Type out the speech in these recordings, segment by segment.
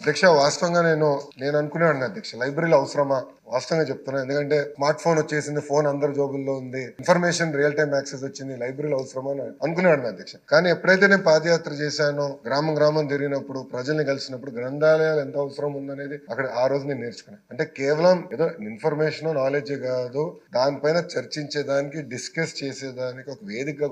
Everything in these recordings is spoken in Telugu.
అధ్యక్ష వాస్తవంగా నేను నేను అనుకునేవాడిని అధ్యక్ష. లైబ్రరీలో అవసరమా? వాస్తవంగా చెప్తున్నాను ఎందుకంటే స్మార్ట్ ఫోన్ వచ్చేసింది ఫోన్ అందరి జోబుల్లో ఉంది. ఇన్ఫర్మేషన్ రియల్ టైం యాక్సెస్ వచ్చింది లైబ్రరీలో అవసరమా అని అనుకునేవాడిని అధ్యక్ష. కానీ ఎప్పుడైతే నేను పాదయాత్ర చేశానో గ్రామం గ్రామం తిరిగినప్పుడు ప్రజల్ని కలిసినప్పుడు గ్రంథాలయాలు ఎంత అవసరం ఉందనేది అక్కడ ఆ రోజు నేను నేర్చుకున్నాను అంటే కేవలం ఏదో ఇన్ఫర్మేషన్ నాలెడ్జ్ కాదు దానిపైన చర్చించేదానికి డిస్కస్ చేసేదానికి ఒక వేదికగా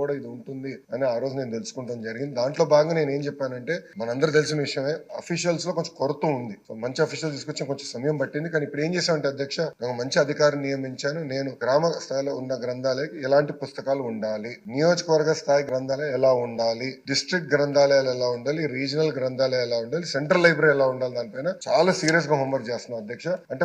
కూడా ఇది ఉంటుంది అని ఆ రోజు నేను తెలుసుకుంటాం జరిగింది. దాంట్లో భాగంగా నేను ఏం చెప్పానంటే మనందరూ తెలిసిన విషయమే అఫీషియల్స్లో కొంచెం కొరత ఉంది. సో మంచి అఫీషియల్ తీసుకొచ్చి కొంచెం సమయం పట్టింది. కానీ ఇప్పుడు ఏం చేశామంటే అధ్యక్ష ఒక మంచి అధికారిని నియమించాను. నేను గ్రామ స్థాయిలో ఉన్న గ్రంథాలయకి ఎలాంటి పుస్తకాలు ఉండాలి? నియోజకవర్గ స్థాయి గ్రంథాలయం ఎలా ఉండాలి? డిస్ట్రిక్ట్ గ్రంథాలయాలు ఎలా ఉండాలి? రీజనల్ గ్రంథాలయం ఎలా ఉండాలి? సెంట్రల్ లైబ్రరీ ఎలా ఉండాలి? దానిపైన చాలా సీరియస్గా హోంవర్క్ చేస్తున్నాం అధ్యక్ష. అంటే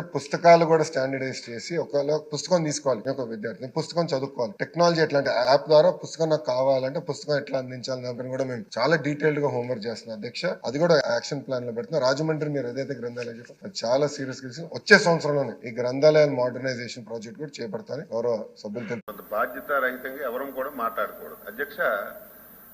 పుస్తకాలు కూడా స్టాండర్డైజ్ చేసి ఒకవేళ పుస్తకం తీసుకోవాలి. ఒక విద్యార్థి పుస్తకం చదువుకోవాలి. టెక్నాలజీ ఎట్లాంటి? యాప్ ద్వారా పుస్తకం నాకు కావాలంటే పుస్తకం ఎట్లా అందించాలి? దానిపైన కూడా మేము చాలా డీటెయిల్డ్గా హోంవర్క్ చేస్తున్నాం అధ్యక్ష. అది కూడా యాక్షన్ ప్లాన్లో పెడుతున్నాం. రాజమండ్రి మీరు ఏదైతే గ్రంథాలయం చెప్పారు చాలా సీరియస్గా వచ్చే సంవత్సరంలోనే ఈ గ్రంథాలయాల మోడర్నైజేషన్ ప్రాజెక్ట్ కూడా చేపడతాను గౌరవ సభ్యులు బాధ్యత రహితంగా ఎవరం కూడా మాట్లాడకూడదు. అధ్యక్ష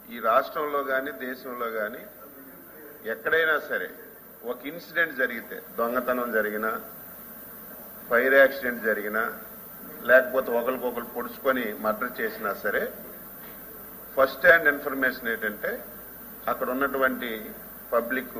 ఈ రాష్ట్రంలో కానీ దేశంలో కానీ ఎక్కడైనా సరే ఒక ఇన్సిడెంట్ జరిగితే దొంగతనం జరిగినా ఫైర్ యాక్సిడెంట్ జరిగినా లేకపోతే ఒకరికొకరు పొడుచుకొని మర్డర్ చేసినా సరే ఫస్ట్ హ్యాండ్ ఇన్ఫర్మేషన్ ఏంటంటే అక్కడ ఉన్నటువంటి పబ్లిక్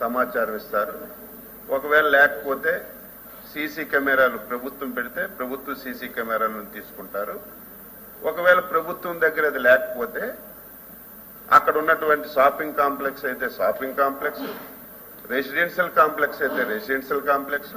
సమాచారం ఇస్తారు. ఒకవేళ లేకపోతే సీసీ కెమెరాలు ప్రభుత్వం పెడితే ప్రభుత్వం సీసీ కెమెరాలను తీసుకుంటారు. ఒకవేళ ప్రభుత్వం దగ్గర అది లేకపోతే అక్కడ ఉన్నటువంటి షాపింగ్ కాంప్లెక్స్ అయితే షాపింగ్ కాంప్లెక్స్ రెసిడెన్షియల్ కాంప్లెక్స్ అయితే రెసిడెన్షియల్ కాంప్లెక్స్.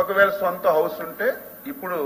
ఒకవేళ సొంత హౌస్ ఉంటే ఇప్పుడు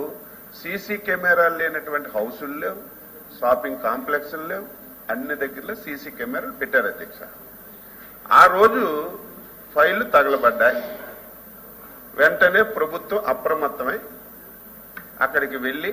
సీసీ కెమెరాలు లేనటువంటి హౌసులు లేవు షాపింగ్ కాంప్లెక్స్లు లేవు అన్ని దగ్గరలో సీసీ కెమెరాలు పెట్టారు అధ్యక్ష. ఆ రోజు ఫైళ్ళు తగలబడ్డాయి. వెంటనే ప్రభుత్వం అప్రమత్తమై అక్కడికి వెళ్ళి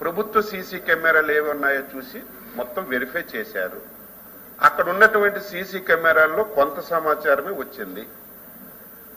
ప్రభుత్వ సీసీ కెమెరాలు ఏవి ఉన్నాయో చూసి మొత్తం వెరిఫై చేశారు. అక్కడ ఉన్నటువంటి సీసీ కెమెరాల్లో కొంత సమాచారమే వచ్చింది.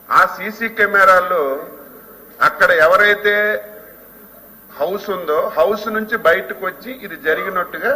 ఆ సీసీ కెమెరాల్లో అక్కడ ఎవరైతే హౌస్ ఉందో హౌస్ నుంచి బయటకు వచ్చి ఇది జరిగినట్టుగా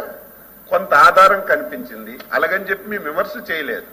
కొంత ఆధారం కనిపించింది. అలాగని చెప్పి మేము విమర్శ చేయలేదు.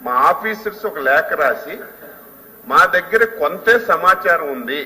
మా ఆఫీసర్స్ ఒక లేఖ రాసి మా దగ్గర కొంతే సమాచారం ఉంది.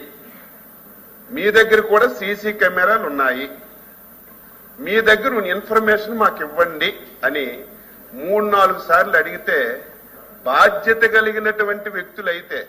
మీ దగ్గర కూడా సీసీ కెమెరాలు ఉన్నాయి. మీ దగ్గర ఇన్ఫర్మేషన్ మాకు ఇవ్వండి అని మూడు నాలుగు సార్లు అడిగితే బాధ్యత కలిగినటువంటి వ్యక్తులైతే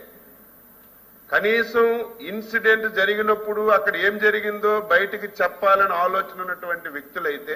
కనీసం ఇన్సిడెంట్ జరిగినప్పుడు అక్కడ ఏం జరిగిందో బయటికి చెప్పాలని ఆలోచన ఉన్నటువంటి వ్యక్తులైతే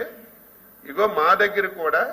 ఇగో మా దగ్గర కూడా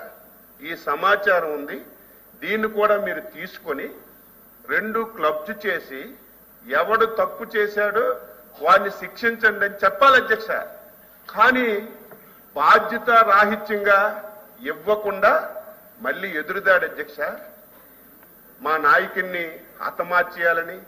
ఈ సమాచారం ఉంది. దీన్ని కూడా మీరు తీసుకొని రెండు క్లబ్స్ చేసి ఎవడు తప్పు చేశాడో వాడిని శిక్షించండి అని చెప్పాలి అధ్యక్ష. కానీ బాధ్యత రాహిత్యంగా ఇవ్వకుండా మళ్ళీ ఎదురుదాడు అధ్యక్ష. మా నాయకుణ్ణి హతమార్చేయాలని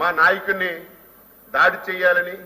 మా నాయకుణ్ణి దాడి చేయాలని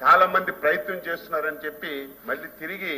చాలా మంది ప్రయత్నం చేస్తున్నారని చెప్పి మళ్ళీ తిరిగి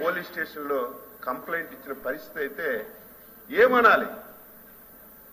పోలీస్ స్టేషన్లో కంప్లైంట్ ఇచ్చిన పరిస్థితి అయితే ఏమనాలి?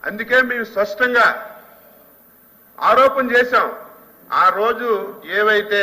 అందుకే మేము స్పష్టంగా ఆరోపణ చేశాం. ఆ రోజు ఏవైతే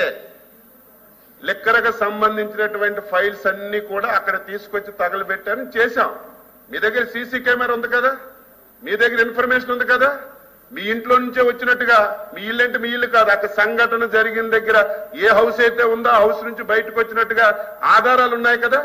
లెక్కరకు సంబంధించినటువంటి ఫైల్స్ అన్ని కూడా అక్కడ తీసుకొచ్చి తగలబెట్టారని చేశాం. మీ దగ్గర సీసీ కెమెరా ఉంది కదా? మీ దగ్గర ఇన్ఫర్మేషన్ ఉంది కదా? మీ ఇంట్లో నుంచే వచ్చినట్టుగా మీ ఇల్లు అంటే మీ ఇల్లు కాదు అక్కడ సంఘటన జరిగిన దగ్గర ఏ హౌస్ అయితే ఉందో ఆ హౌస్ నుంచి బయటకు వచ్చినట్టుగా ఆధారాలు ఉన్నాయి కదా?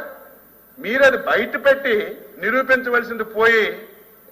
మీరు అది బయట పెట్టి నిరూపించవలసింది పోయి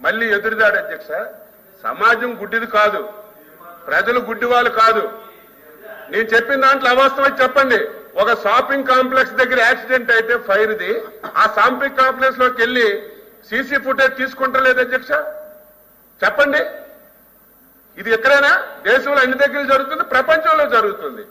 మళ్ళీ ఎదురుదాడు అధ్యక్ష. సమాజం గుడ్డిది కాదు. ప్రజలు గుడ్డి వాళ్ళు కాదు. నేను చెప్పిన దాంట్లో అవాస్తవం చెప్పండి. ఒక షాపింగ్ కాంప్లెక్స్ దగ్గర యాక్సిడెంట్ అయితే ఫైర్ది. ఆ షాపింగ్ కాంప్లెక్స్లోకి వెళ్ళి సీసీ ఫుటేజ్ తీసుకుంటలేదు అధ్యక్ష. చెప్పండి. ఇది ఎక్కడైనా దేశంలో అన్ని దగ్గర జరుగుతుంది ప్రపంచంలో జరుగుతుంది.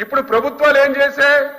ఇప్పుడు ప్రభుత్వాలు ఏం చేసే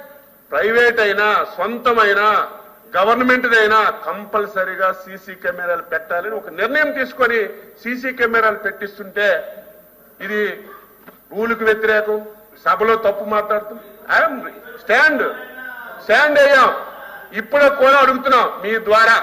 ప్రైవేట్ అయినా సొంతమైనా గవర్నమెంట్ అయినా కంపల్సరీగా సీసీ కెమెరాలు పెట్టాలని ఒక నిర్ణయం తీసుకొని సీసీ కెమెరాలు పెట్టిస్తుంటే ఇది రూలుకు వ్యతిరేకం సభలో తప్పు మాట్లాడుతుంది. ఐఎమ్ స్టాండ్ స్టాండ్ అయ్యాం. ఇప్పుడు కూడా అడుగుతున్నాం మీ ద్వారా.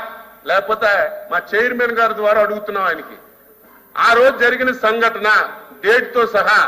లేకపోతే మా చైర్మన్ గారి ద్వారా అడుగుతున్నాం ఆయనకి. ఆ రోజు జరిగిన సంఘటన డేట్తో సహా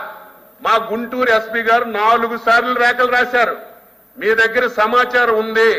మా గుంటూరు ఎస్పీ గారు నాలుగు సార్లు రేఖలు రాశారు. మీ దగ్గర సమాచారం ఉంది.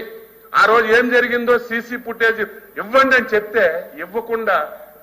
ఆ రోజు ఏం జరిగిందో సీసీ ఫుటేజ్ ఇవ్వండి అని చెప్తే ఇవ్వకుండా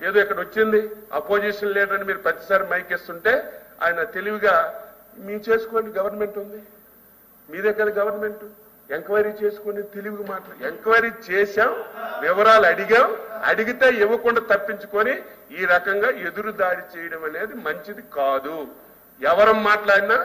ఏదో ఇక్కడ వచ్చింది. అపోజిషన్ లీడర్ అని మీరు ప్రతిసారి మైకేస్తుంటే ఆయన తెలివిగా మీ చేసుకోండి గవర్నమెంట్ ఉంది. మీదే కదా గవర్నమెంట్. ఎంక్వైరీ చేసుకుని తెలివిగా మాట్లాడు ఎంక్వైరీ చేశాం వివరాలు అడిగాం. అడిగితే ఇవ్వకుండా తప్పించుకొని ఈ రకంగా ఎదురు దాడి చేయడం అనేది మంచిది కాదు. ఎవరం మాట్లాడినా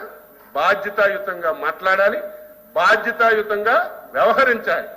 బాధ్యతాయుతంగా మాట్లాడాలి. బాధ్యతాయుతంగా వ్యవహరించాలి.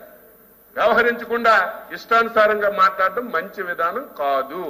వ్యవహరించకుండా ఇష్టానుసారంగా మాట్లాడడం మంచి విధానం కాదు.